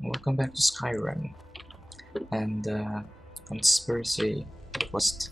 Welcome back to Skyrim and uh, Conspiracy was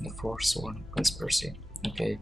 The fourth one, Conspiracy. Okay,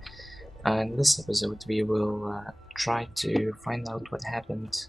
uh, in this episode we will uh, try to find out what happened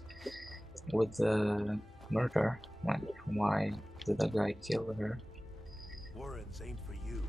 with the murder. Like, why did the guy kill her? Warrens ain't for you.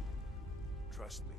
Trust me.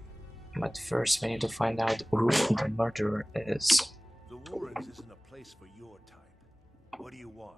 But first we need to find out who the murderer is. The Warrens isn't a place for your type. What do you want?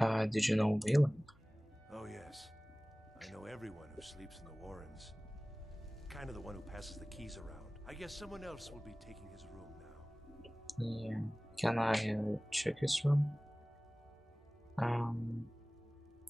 Uh, did you know Weylin? Oh, yes. I know everyone who sleeps in the Warrens. Kind of the one who passes the keys around. I guess someone else will be taking his room now. Yeah. Can I uh, check his room? Um,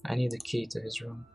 I need the key to his room.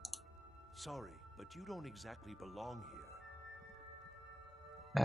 Sorry, but you don't exactly belong here.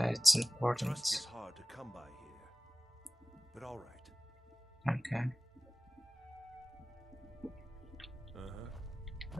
Uh, it's important. Trust is hard to come by here. But all right. Okay.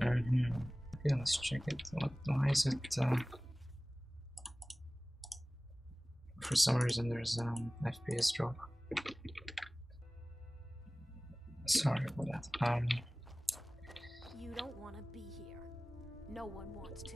Uh-huh. Mm-hmm. Okay, let's check it. What, why is it? Uh... For some reason, there's um FPS drop. Sorry about that. Um. You don't want to be here. No one wants to.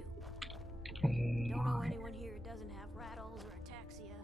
mm, Don't know anyone here who doesn't have rattles or ataxia.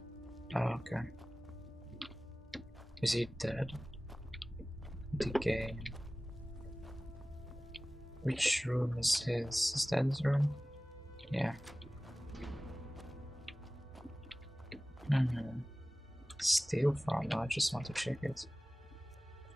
Oh, okay. Is he dead? Decay. Which room is his? Is that his room? Yeah. Mm-hmm. Steel farm. I just want to check it.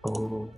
Oh.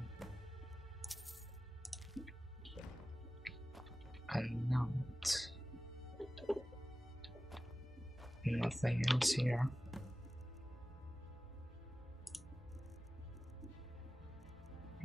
A note. Nothing else here.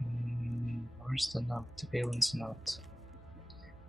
Mm, where's the note? Weylin's note.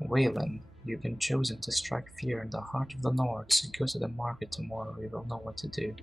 Weylin, you've been chosen to strike fear in the heart of the North. So go to the market tomorrow. You will know what to do.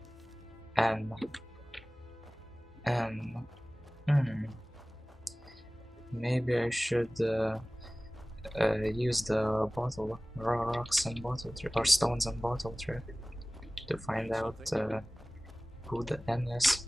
M. M. Hmm. Maybe I should uh, uh, use the bottle, raw rocks and bottle or stones and bottle trick, to find out uh, who the N is.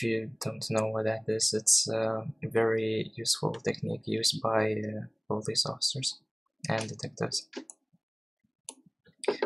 If you don't know what that is, it's a very useful technique used by uh, police officers and detectives.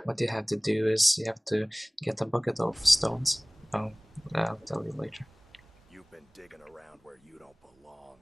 What you have to do is you have to get a bucket of stones. Oh, I'll tell you later. You've been digging around where you don't belong.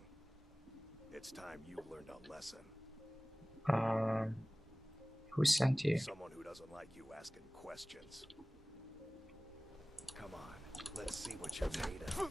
It's time you learned a lesson. Um, who sent you? Someone who doesn't like you asking questions. Come on, let's see what you're made of.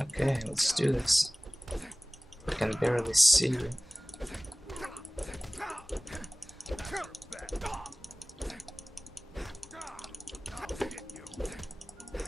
Okay, let's do this. I can barely see you.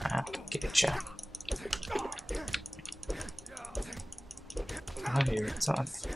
Ah, getcha. Oh, you're tough.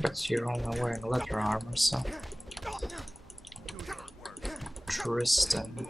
But you're only wearing leather armor, so. Tristan.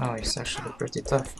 Oh, he's actually pretty tough.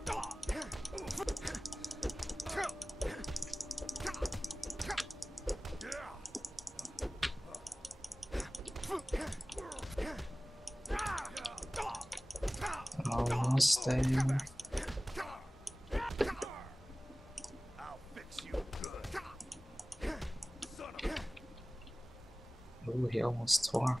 Ooh, he almost tore.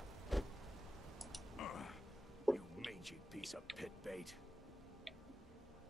you mangy piece of pit bait.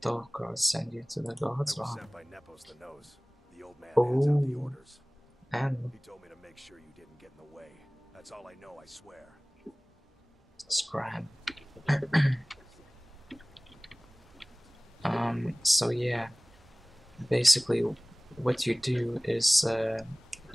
Dog gods send you to the gods. I sent by Nepos the Nose. The old man hands out the orders. And He told me to make sure you didn't get in the way. That's all I know, I swear. Scram. um, so yeah, basically what you do is uh,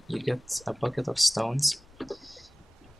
you get a bucket of stones,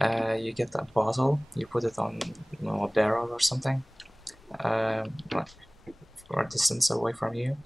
uh, you get a bottle, you put it on you know, a barrel or something, um, for a distance away from you.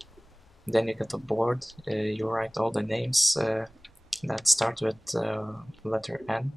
Then you get a board, uh, you write all the names uh, that start with uh, letter N.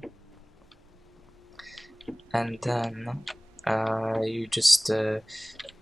and then uh, you just uh,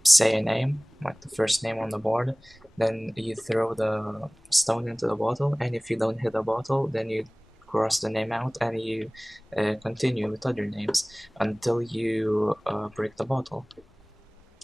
say a name, like the first name on the board, then you throw the stone into the bottle, and if you don't hit the bottle, then you cross the name out and you uh, continue with other names until you uh, break the bottle.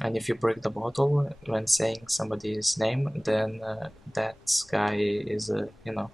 And if you break the bottle when saying somebody's name, then uh, that guy is a, you know,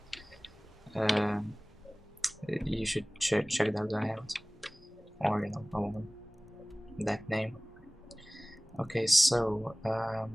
um you should ch check that guy out. Or, you know, a woman. That name. Okay, so, um,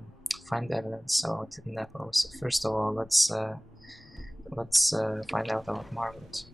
find evidence about Nepos. First of all, let's, uh, let's uh, find out about Margaret.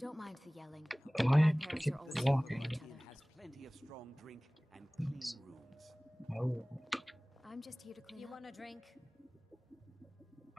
Don't mind the yelling. Why My do you keep walking? yelling at each Inn other. has plenty of strong drink and clean rooms. Oh, I'm just here to clean You up. want a drink?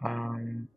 um,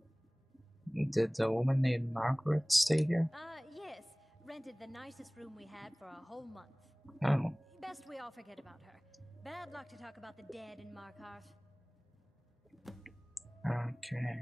did the woman named Margaret stay here? Uh, yes. Rented the nicest room we had for a whole month. Oh, Best we all forget about her. Bad luck to talk about the dead in Markarth. okay.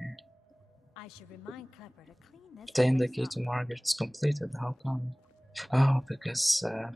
I should remind Kleppr to clean this Obtain the place key to Margaret's completed. How come? Oh, because uh,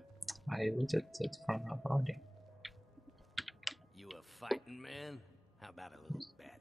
I looted it from her body. You a fighting man? How about a little bet?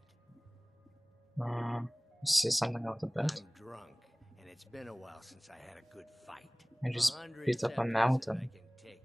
Uh, say something about the bed. I'm drunk, and it's been a while since I had a good fight. I just beat up a mountain. I can take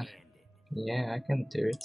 you. Yeah, I can do it.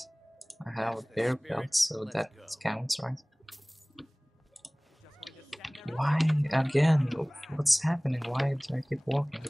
I have a bear belt, so Let's that go. counts, right? Just when you're standing there Why again? What's happening? Why do I keep walking?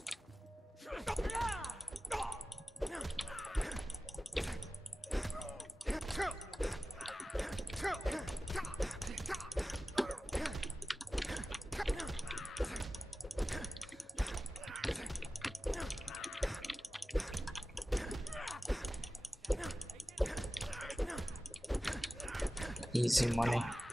Easy money.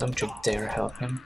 Don't you dare help him.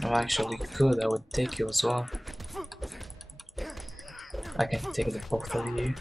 No, actually, could. I would take you as well. I can take the both of you.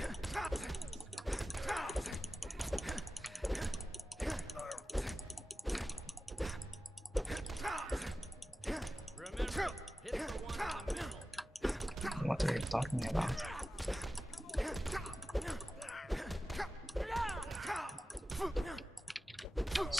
What are you talking about?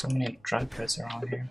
So many drunkards around here.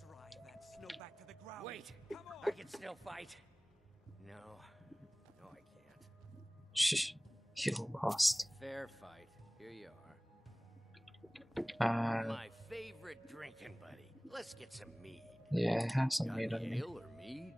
drive that snow back to the ground. Wait, Come on. I can still fight. No, no, I can't. Shh, you lost. Fair fight. Here you are. Uh, My favorite drinking buddy. Let's get some mead. yeah, I have some Got meat on me. mead?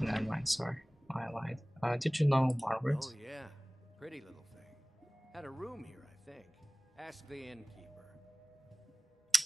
Never mind, sorry. I lied. Uh, did you know Margaret? Oh yeah, pretty little thing. Had a room here. Ask the innkeeper.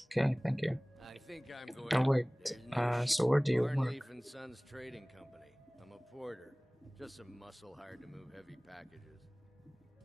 Okay, thank you. I think I'm going. Oh wait, uh, so where do you work? And Sons Trading Company. I'm a porter. Just some muscle hired to move heavy packages.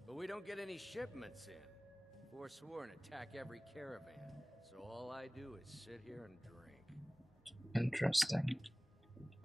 But we don't get any shipments in. Forsworn attack every caravan. So all I do is sit here and drink. Interesting.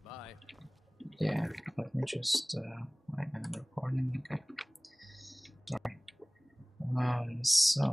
Bye. Yeah, let me just, uh, I am recording, okay. Sorry. Um, so,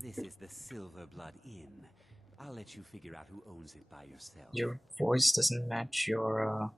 This is the Silver Blood Inn. I'll let you figure out who owns it by yourself. your voice doesn't match your, uh,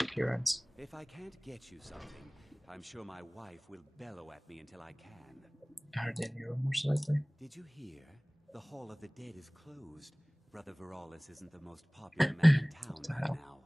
appearance. If I can't get you something, I'm sure my wife will bellow at me until I can. Are there any rumors lately? Did you hear? The Hall of the Dead is closed. Brother Verulus isn't the most popular man in town right now.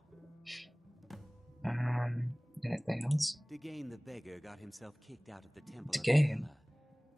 Um, anything else? Degaine the beggar got himself kicked out of the temple Degaine? of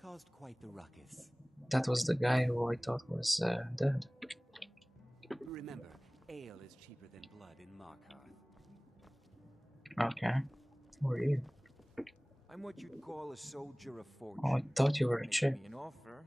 Caused quite the ruckus. That was the guy who I thought was, uh, dead. Remember, ale is cheaper than blood in Markarth. Okay. Who are you? I'm what you'd call a soldier of fortune. Oh, I thought you were a chick. an offer,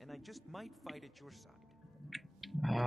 and I just might fight at your side.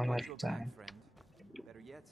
Watch every your time. Better yet,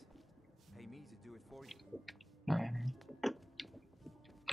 pay me to do it for you. Um,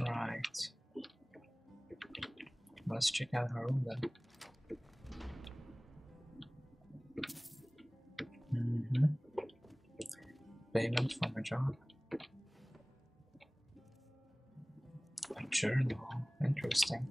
right. Let's check out her room then. Mm-hmm. payment for my job. A journal, interesting.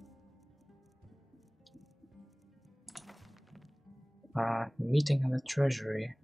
Uh, meeting in the treasury.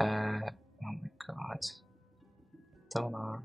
Uh, oh my god. Thonar.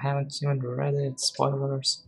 Haven't even read it, spoilers.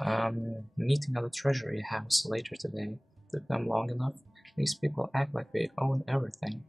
Um, meeting at the treasury house later today. Took them long enough. These people act like they own everything.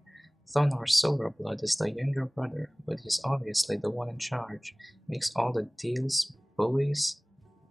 Thonar Silverblood is the younger brother, but he's obviously the one in charge. Makes all the deals, bullies,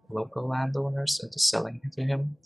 local landowners into selling to him.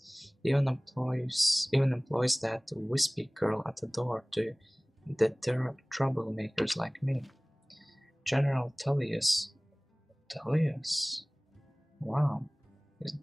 Even employs even employs that wispy girl at the door to deter troublemakers like me. General Tullius. Tullius? Wow. Is-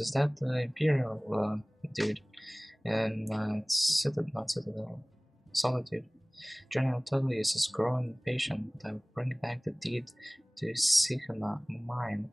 is that the Imperial uh, dude? And uh, Citadel, not Citadel, Solitude. General Tullius is growing impatient that I will bring back the deed to Cidhna mine.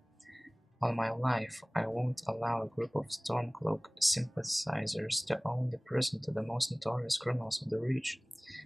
All my life, I won't allow a group of Stormcloak sympathizers to own the prison to the most notorious criminals of the Reach.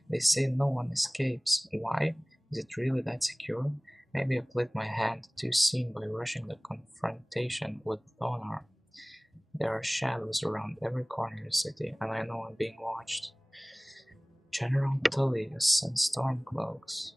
They say no one escapes. Why? Is it really that secure? Maybe I played my hand too soon by rushing the confrontation with Thonar. There are shadows around every corner of the city, and I know I'm being watched. General tully Tullius and Stormcloaks.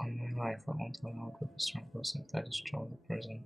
On my life, I won't allow a group of Stormcloaks to destroy the prison.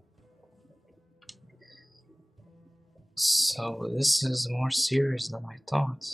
So this is more serious than I thought.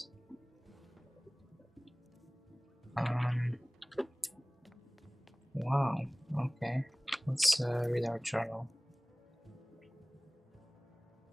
Um. Wow. Okay. Let's uh, read our journal.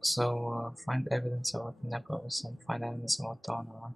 So uh, find evidence about Nepos and find evidence about Donna.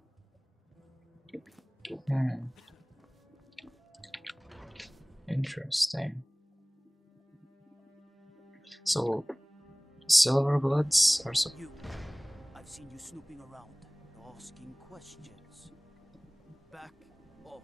Hmm. Interesting. So Silverbloods are so. You. I've seen you snooping around, asking questions. Back off.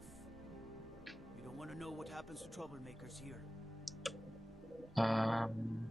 Don't want to know what happens to troublemakers here. um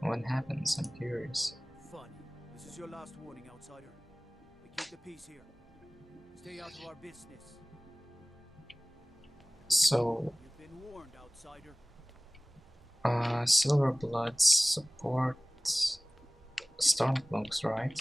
what happens? I'm curious. Fun. This is your last warning, outsider. We keep the peace here. Stay out of our business. So You've been warned, outsider. uh Silverbloods support Stormcloaks, right?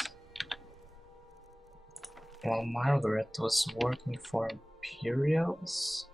While Margaret was working for Imperials?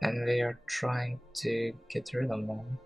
And they are trying to get rid of them.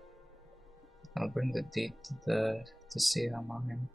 I'll bring the deed to the to see them on him.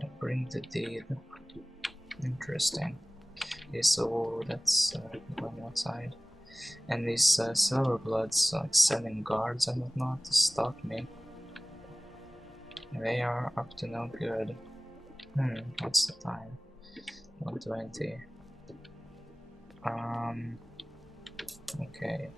I'll bring the deed. Interesting. Okay, so that's uh, going outside. And these uh, Silverbloods like sending guards and whatnot to stop me. They are up to no good. Hmm, what's the time? 120. Um, okay.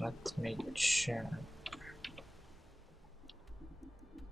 Let me check.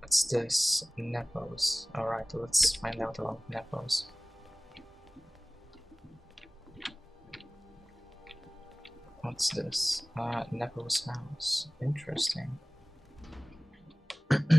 What's this? Nepos. Alright, let's find out about Nepos. What's this? Uh, Nepos house. Interesting. Lost?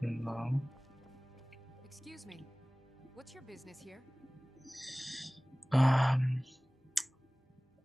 no. Excuse me. What's your business here? Um,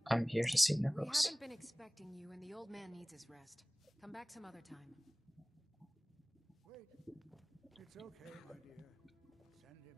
I'm here to see We haven't been expecting you, and the old man needs his rest. Come back some other time. Wait. It's okay, my dear. Send him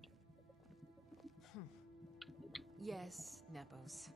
in. Yes, Nepos.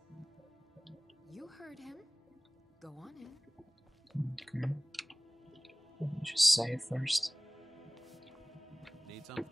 You heard him. Go on in. Okay. Let me just say it first. Need something?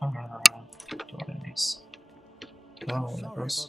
Ah, very nice. Oh, Sorry Nepos.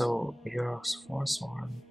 So you're Forsworn.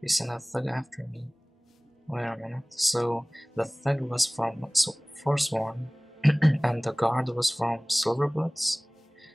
You sent a thug after me. Wait a minute. So the thug was from Forsworn, and the guard was from Silverbloods.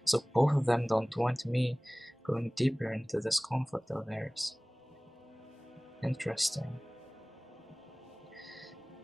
So both of them don't want me going deeper into this conflict of theirs. Interesting.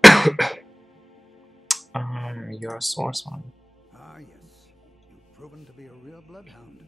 um, you're a swordsman. Ah, yes. You've proven to be a real bloodhound.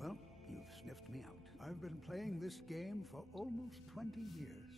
Well, you've sniffed me out. I've been playing this game for almost 20 years,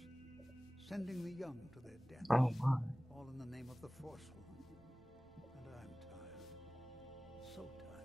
sending the young to their death. Oh my. All in the name of the Forsworn. And I'm tired. So tired.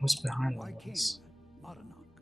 Who's behind My all king, this? Madanach.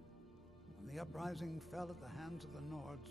When the uprising fell at the hands of the Nords,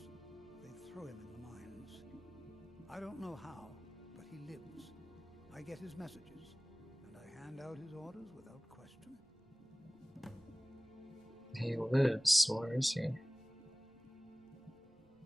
they threw him in the mines. I don't know how, but he lives. I get his messages, and I hand out his orders without question. He lives. Where is he?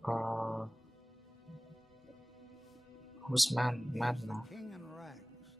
Uh, who's man? Madna? king in rags,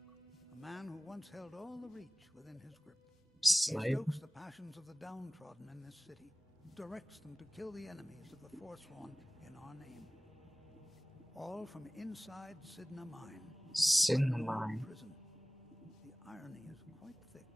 a man who once held all the reach within his grip. He stokes the passions of the downtrodden in this city, directs them to kill the enemies of the Forsworn in our name. All from inside Cidhna Mine. Cidhna Mine. Prison. Irony is quite thick.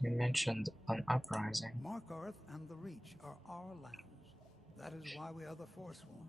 You mentioned an uprising. Markarth and the Reach are our lands. That is why we are the Forsworn.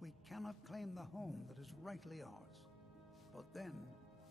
We cannot claim the home that is rightly ours. But then,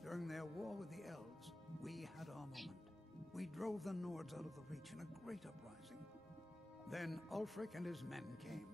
during their war with the Elves, we had our moment. We drove the Nords out of the Reach in a great uprising. Then Ulfric and his men came.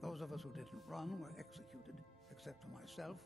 Those of us who didn't run were executed, except for myself,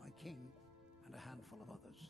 my king, and a handful of others.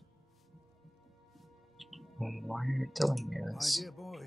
Well, why are you telling me My this? dear boy,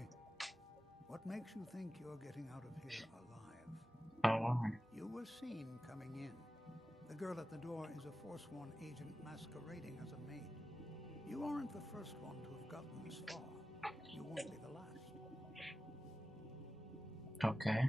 what makes you think you're getting out of here alive? Oh, why? You were seen coming in. The girl at the door is a Forsworn agent masquerading as a maid. You aren't the first one to have gotten this far. You won't be the last. Okay.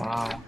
Wow.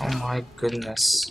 Oh my goodness.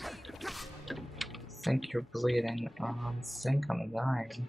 think you're bleeding. Um, think I'm dying.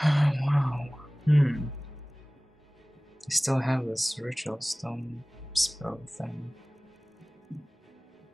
wow. Hmm. I still have this ritual stone spell thing.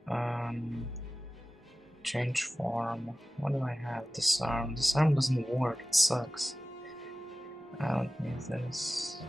Um. Change form. What do I have? Disarm. Disarm doesn't work. It sucks. I don't need this.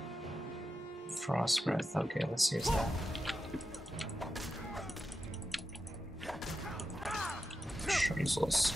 Frost breath. Okay, let's use that. Jesus.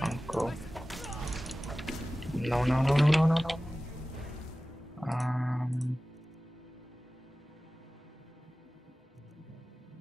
Uncle. No, no, no, no, no, no, no. Um.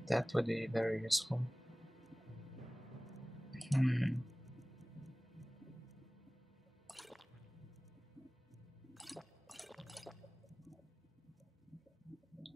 That would be very useful. Hmm.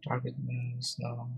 Target moves, no.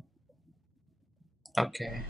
Okay.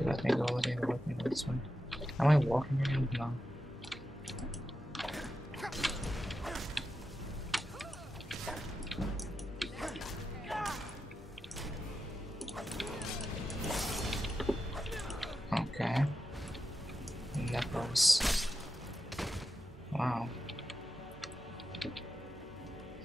Let me go, let me go, let me go this way. Am I walking again? No.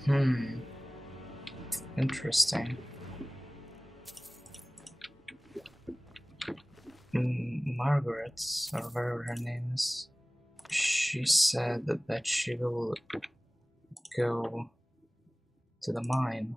Hmm. Interesting. Mm, Margaret, or whatever her name is, she said that she will go to the mine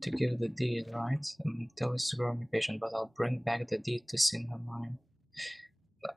to give the deed, right? And tell us to grow me patient, but I'll bring back the deed to see in Sinha mine.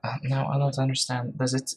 Uh, now I don't understand. Does it?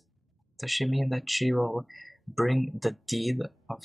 Does she mean that she will bring the deed of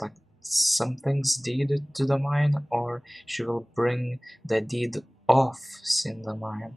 like something's deed to the mine, or she will bring the deed of sin the mine?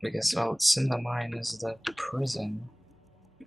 Because well, sin the mine is the prison.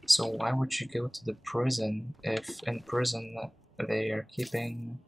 So why would you go to the prison if in prison they are keeping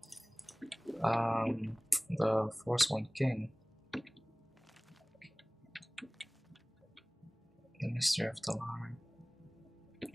um, the one King? The Mystery of the Line.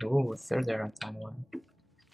Ooh, third era timeline.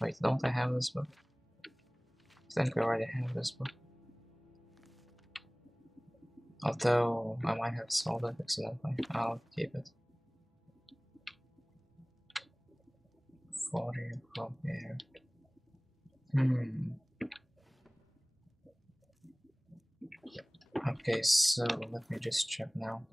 Wait, don't I have this book? I think we already have this book. Although I might have sold it accidentally, I'll keep it. 40 appropriate. Hmm. Okay, so let me just check now.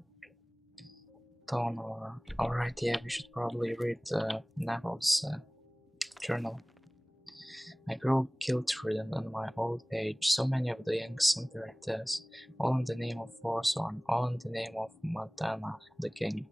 Tonora. Alright, yeah, we should probably read uh, Neville's uh, journal. I grow guilt-ridden in my old age, so many of the young deaths, all in the name of Forsworn, all in the name of Madanach, the king.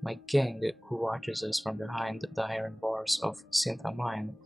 My king, who watches us from behind the iron bars of Cidhna Mine.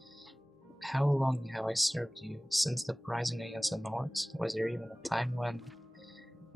How long have I served you? Since the uprising against the North? Was there even a time when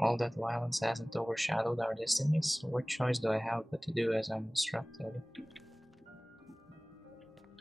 all that violence hasn't overshadowed our destinies? What choice do I have but to do as I'm instructed?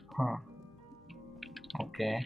Huh. Okay.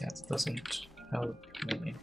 That doesn't help me.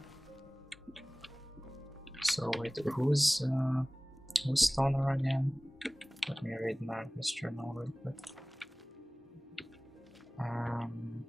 So wait, who's uh, who's Stoner again? Let me read Marcus journal real quick. Um,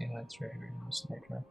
Years later.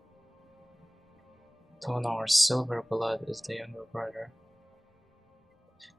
Thonar Silver Blood is the younger brother.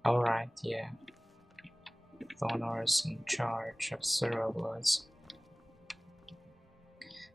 Alright, yeah. Thonar is in charge of Silver Bloods.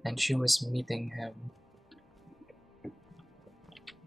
And she was meeting him.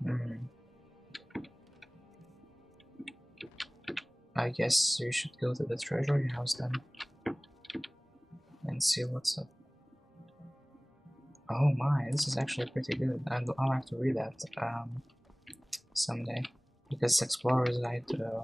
Hmm. I guess you should go to the treasury house then and see what's up. Oh my, this is actually pretty good. And I'll have to read that um, someday because Explorer's Guide to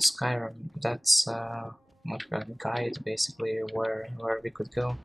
Skyrim. That's uh, like a guide basically where where we could go.